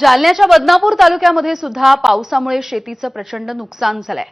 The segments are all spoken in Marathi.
जालन्याच्या बदनापूर तालुक्यामध्ये सुद्धा पावसामुळे शेतीचं प्रचंड नुकसान झालंय.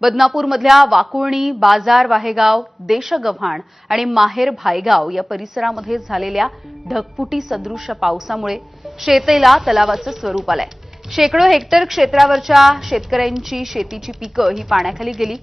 बदनापूरमधल्या वाकुळणी बाजार वाहेगाव देशगव्हाण आणि माहेर भायगाव या परिसरामध्ये झालेल्या ढगफुटी सदृश पावसामुळे शेतीला तलावाचं स्वरूप आलंय. शेकडो हेक्टर क्षेत्रावरच्या शेतकऱ्यांची शेतीची पिकं ही पाण्याखाली गेली.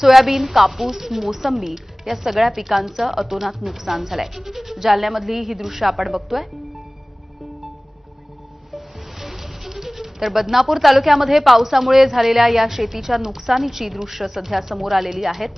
सोयाबीन कापूस मोसंबी या सगळ्या पिकांचं अतोनात नुकसान झालंय. जालन्यामधली ही दृश्य आपण बघतोय. तर बदनापूर तालुक्यामध्ये पावसामुळे झालेल्या या शेतीच्या नुकसानीची दृश्य सध्या समोर आलेली आहेत.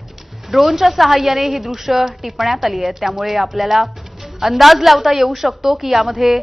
ड्रोनच्या सहाय्याने ही दृश्य टिपण्यात आली आहेत त्यामुळे आपल्याला अंदाज लावता येऊ शकतो की यामध्ये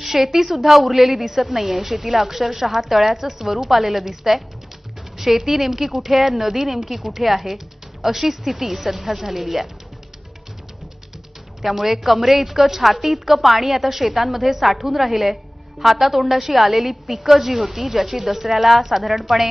शेती सुद्धा उरलेली दिसत नाहीये. शेतीला अक्षरशः तळ्याचं स्वरूप आलेलं दिसतंय. शेती नेमकी कुठे आहे? नदी नेमकी कुठे आहे? अशी स्थिती सध्या झालेली आहे. त्यामुळे कमरे इतकं छाती इतकं पाणी आता शेतांमध्ये साठून राहिलंय. हातातोंडाशी आलेली पिकं जी होती ज्याची दसऱ्याला साधारणपणे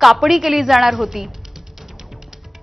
कापणी केली जाणार होती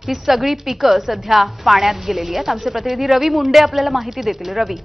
ही सगळी पिकं सध्या पाण्यात गेलेली आहेत. आमचे प्रतिनिधी रवी मुंडे आपल्याला माहिती देतील. रवी.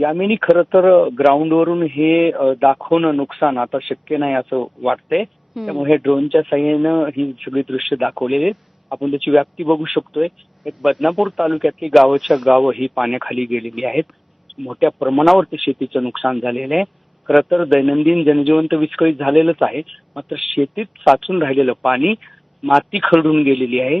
यामिनी खरं तर ग्राउंडवरून हे दाखवणं नुकसान आता शक्य नाही असं वाटतंय. त्यामुळे हे ड्रोनच्या साह्यानं ही सगळी दृश्य दाखवलेली आहेत. आपण त्याची व्याप्ती बघू शकतोय. एक बदनापूर तालुक्यातली गावाच्या गावं ही पाण्याखाली गेलेली आहेत. मोठ्या प्रमाणावरती शेतीचं नुकसान झालेलं आहे. खरं तर दैनंदिन जनजीवन तर विस्कळीत झालेलंच आहे. मात्र शेतीत साचून राहिलेलं पाणी माती खरडून गेलेली आहे.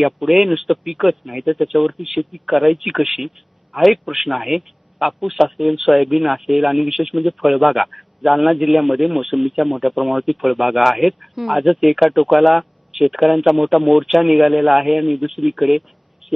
यापुढे नुसतं पिकच नाही तर त्याच्यावरती शेती करायची कशी? हा एक प्रश्न आहे. कापूस असेल सोयाबीन असेल आणि विशेष म्हणजे फळबागा. जालना जिल्ह्यामध्ये मोसंबीच्या मोठ्या प्रमाणावरती फळबागा आहेत. आजच एका टोकाला शेतकऱ्यांचा मोठा मोर्चा निघालेला आहे आणि दुसरीकडे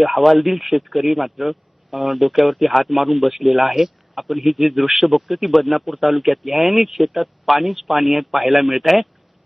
हवालदिल शेतकरी मात्र डोक्यावरती हात मारून बसलेला आहे. आपण ही जी दृश्य बघतो ती बदनापूर तालुक्यातली आहे आणि शेतात पाणीच पाणी आहे पाहायला मिळत आहे.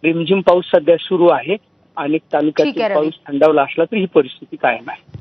रिमझिम पाऊस सध्या सुरू आहे अनेक तालुक्यातील. पाऊस थंडावला असला तरी ही परिस्थिती कायम आहे.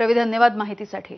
रवी धन्यवाद माहितीसाठी.